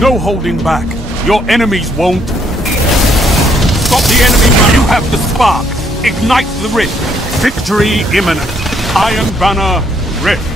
No holding back. Your enemies won't. Stop the enemy. You have the spark. Ignite the rift. Victory imminent. Iron Banner Rift.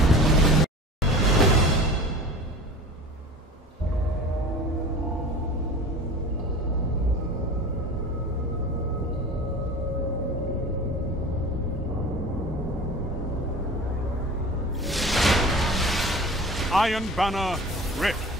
Iron Banner Rift.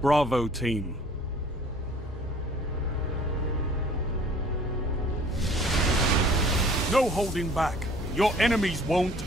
Bravo team. No holding back. Your enemies won't.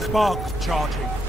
Sparks charging.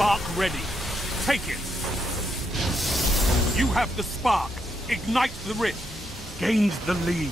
Spark ready. Take it. You have the spark. Ignite the rift. Gains the lead.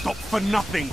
Stop for nothing.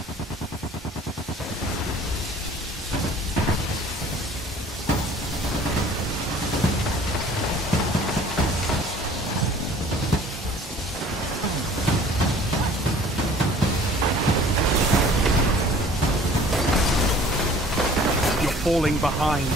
You're falling behind.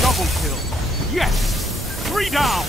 Double kill. Yes! Three down!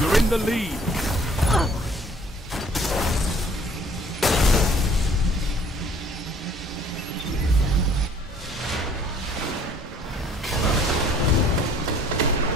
You're in the lead.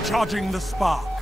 Charging the spark.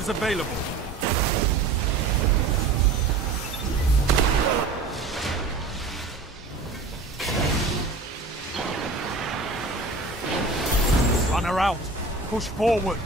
Is available. Runner out. Push forward.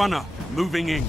Runner moving in.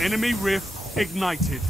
Enemy rift ignited.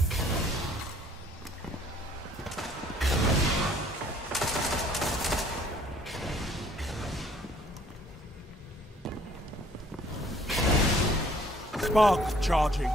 Spark charging.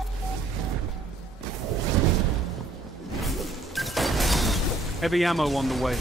Heavy ammo on the way.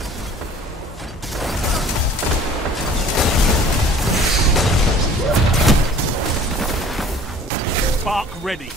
Spark ready.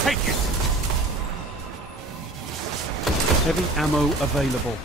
Take it. Heavy ammo available.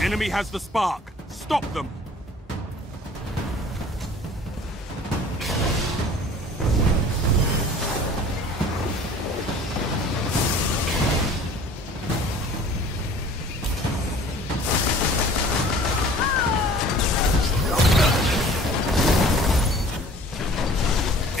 Enemy has the spark. Stop them.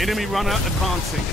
Enemy runner advancing.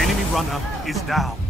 Enemy runner is down.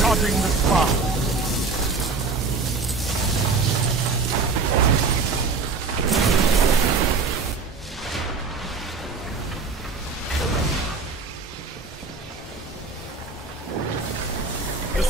Charging the spark.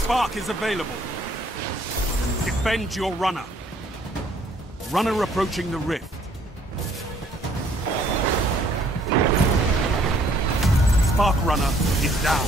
Spark is available. Defend your runner. Runner approaching the rift. Spark Runner is down.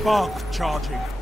Spark charging.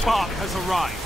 Spark has arrived.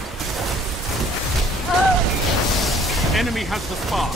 Enemy has the spark.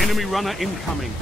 Enemy runner incoming.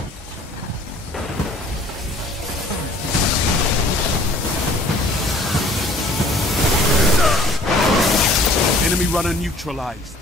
Runner neutralized.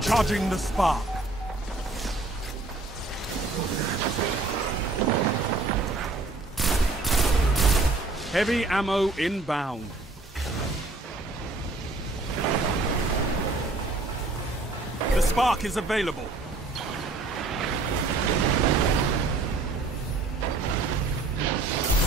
Charging the spark. Heavy ammo inbound. Spark is available.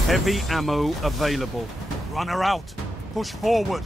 Heavy ammo available. Runner out. Push forward.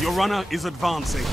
Your runner is advancing.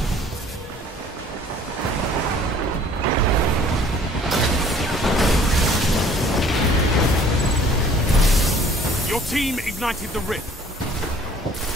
Your team ignited the rift.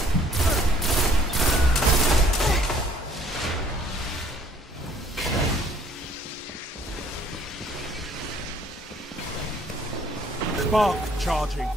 Spark charging.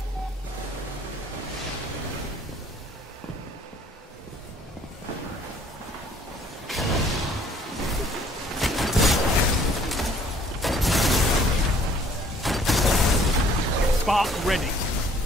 Spark ready.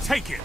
Take it.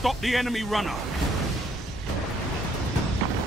Stop the enemy runner.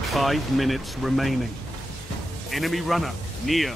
Five minutes remaining. Enemy runner near.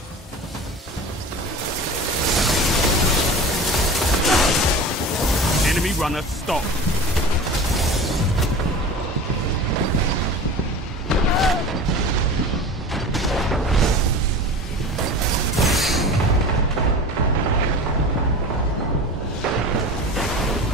Runner stop.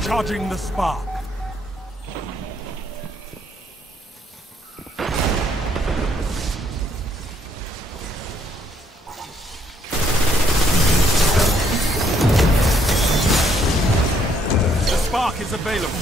Charging the spark. Spark is available.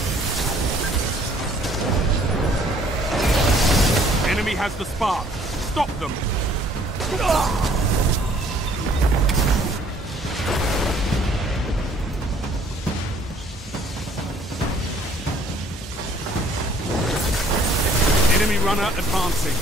Enemy has the spark. Stop them. Enemy runner advancing.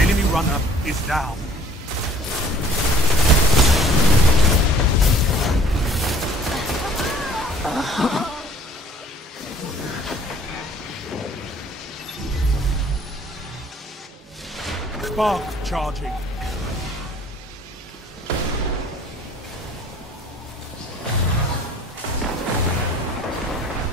Enemy runner is down. Spark charging.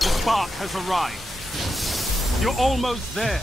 The spark has arrived. You're almost there.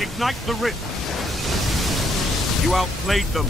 Ignite the rift! You outplayed them.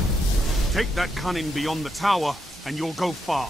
Take that cunning beyond the tower, and you'll go far.